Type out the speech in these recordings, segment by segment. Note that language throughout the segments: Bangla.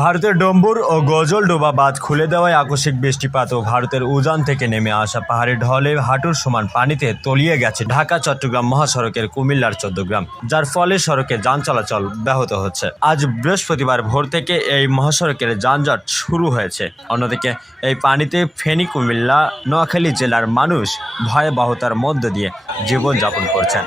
ভারতের ডম্বুর ও গজলডোবা বাঁধ খুলে দেওয়ায় আকস্মিক বৃষ্টিপাত ও ভারতের উজান থেকে নেমে আসা পাহাড়ি ঢলে হাঁটুর সমান পানিতে তলিয়ে গেছে ঢাকা, চট্টগ্রাম মহাসড়কের কুমিল্লার চোদ্দগ্রাম যার ফলে সড়কে যান চলাচল ব্যাহত হচ্ছে। আজ বৃহস্পতিবার ভোর থেকে এই মহাসড়কের যানজট শুরু হয়েছে। অন্যদিকে এই পানিতে ফেনী, কুমিল্লা, নোয়াখালী জেলার মানুষ ভয়াবহতার মধ্য দিয়ে জীবনযাপন করছেন।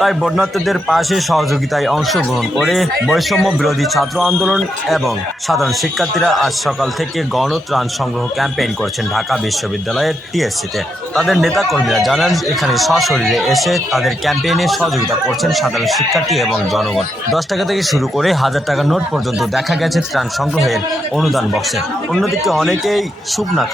তাই বন্যার্থীদের পাশে সহযোগিতায় অংশগ্রহণ করে বৈষম্য বিরোধী ছাত্র আন্দোলন এবং সাধারণ শিক্ষার্থীরা আজ সকাল থেকে গণত্রাণ সংগ্রহ ক্যাম্পেইন করছেন ঢাকা বিশ্ববিদ্যালয়ের টিএসসিতে। তাদের নেতাকর্মীরা জানান, এখানে সশরীরে এসে তাদের ক্যাম্পেইনে সহযোগিতা করছেন সাধারণ শিক্ষার্থী এবং জনগণ। দশ টাকা থেকে শুরু করে হাজার টাকার নোট পর্যন্ত দেখা গেছে ত্রাণ সংগ্রহের অনুদান বক্সে। অন্যদিকে অনেকেই শুকনা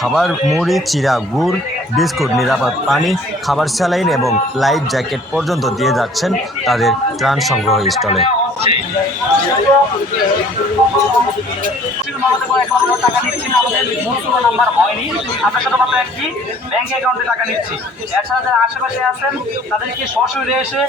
খাবার, মুড়ি, চিরা, গুড়, বিস্কুট, নিরাপদ পানি, খাবার স্যালাইন এবং লাইফ জ্যাকেট পর্যন্ত দিয়ে যাচ্ছেন তাদের ত্রাণ সংগ্রহ স্টলে। টাকা নিচ্ছি না আমাদের নাম্বার হয়নি আমরা শুধুমাত্র একটি টাকা নিচ্ছি এছাড়া যারা আশেপাশে আছেন তাদেরকে সশরীরে এসে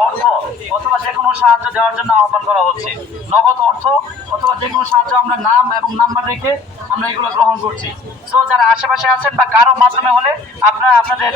অর্থ অথবা কোনো সাহায্য দেওয়ার জন্য আহ্বান করা হচ্ছে। নগদ অর্থ অথবা যে কোনো সাহায্য আমরা নাম এবং নাম্বার রেখে আমরা এগুলো গ্রহণ করছি। সো যারা আশেপাশে আছেন বা কারও মাধ্যমে হলে আপনারা আপনাদের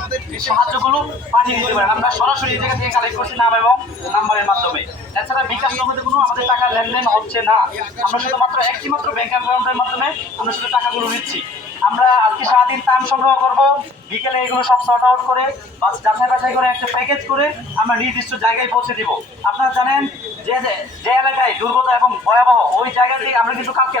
সাহায্যগুলো পাঠিয়ে দিতে পারেন। আমরা সরাসরি জায়গা থেকে কালেক্ট করছি নাম এবং নাম্বারের মাধ্যমে। এছাড়া বিকাশ নগদে কোনো আমাদের টাকা লেনদেন হচ্ছে না। আমরা শুধুমাত্র একটি মাত্র ব্যাংক অ্যাকাউন্টের মাধ্যমে আমরা শুধু টাকাগুলো নিচ্ছি। আমরা আজকে সারাদিন টান সংগ্রহ করব। বিকেলে এগুলো সব সর্ট আউট করে বা যাচাই বাছাই করে একটা প্যাকেজ করে আমরা নির্দিষ্ট জায়গায় পৌঁছে দিব। আপনারা জানেন যে যে- এলাকায় দুর্গত এবং ভয়াবহ, ওই জায়গা থেকে আমরা কিন্তু কালকে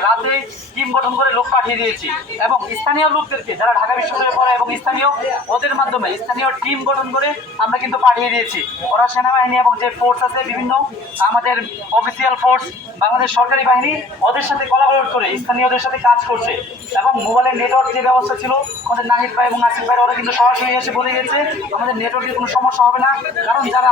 রাতে টিম গঠন করে লোক পাঠিয়ে দিয়েছি। এবং স্থানীয় লোকদেরকে, যারা ঢাকা বিশ্ববিদ্যালয়ে পড়ে এবং স্থানীয়, ওদের মাধ্যমে স্থানীয় টিম গঠন করে আমরা কিন্তু পাঠিয়ে দিয়েছি। ওরা সেনাবাহিনী এবং যে ফোর্স আছে, বিভিন্ন আমাদের অফিসিয়াল ফোর্স বাংলাদেশ সরকারি বাহিনী, ওদের সাথে কোলাবোরেট করে স্থানীয়দের সাথে কাজ করছে। এবং মোবাইলের নেটওয়ার্ক যে ব্যবস্থা ছিল, আমাদের নাহিদ ভাই এবং আসিফ ভাই ওরা কিন্তু সরাসরি এসে বলে গেছে, আমাদের নেটওয়ার্কের কোনো সমস্যা হবে না। কারণ যারা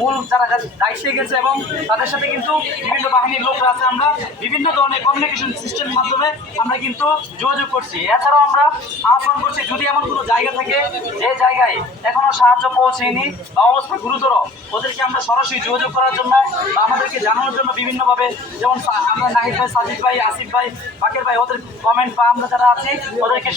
মূল, যারা দায়িত্বে গেছে এবং তাদের সাথে কিন্তু বিভিন্ন বাহিনীর লোকরা আছে, আমরা বিভিন্ন ধরনের কমিউনিকেশন সিস্টেমের মাধ্যমে আমরা কিন্তু যোগাযোগ করছি। এছাড়াও আমরা আহ্বান করছি, যদি এমন কোনো জায়গা থাকে, যে জায়গায় এখনও সাহায্য পৌঁছেনি বা অবস্থা গুরুতর, ওদেরকে আমরা সরাসরি যোগাযোগ করার জন্য বা আমাদেরকে জানানোর জন্য বিভিন্নভাবে, যেমন আমরা নাহিদ ভাই, সাজিদ ভাই, আসিফ ভাই বাকের ভাই, ওদের কমেন্ট বা আমরা যারা আছি, ওদেরকে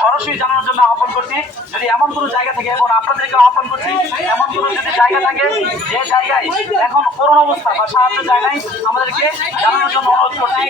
সরাসরি জানানোর জন্য আহ্বান করছি। যদি এমন কোনো জায়গা থাকে এবং আপনাদেরকে আহ্বান করছি এমন কোনো যদি জায়গা থাকে যে জায়গায় এখন করোনা অবস্থা বা সাহায্য যায় নাই আমাদেরকে জানানোর জন্য অনুরোধ করছি।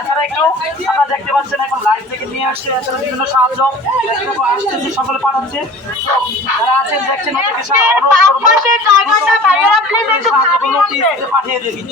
এছাড়া একটু আপনারা দেখতে পাচ্ছেন এখন লাইভ থেকে নিয়ে আসছে এছাড়া বিভিন্ন সাহায্য। আসতেছে সকলে পাঠাচ্ছে যারা আছেন দেখছেন ওদেরকে পাঠিয়ে দিন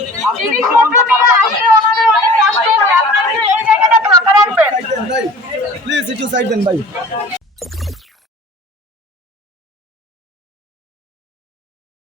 প্লিজ একটু সাইড দেন ভাই।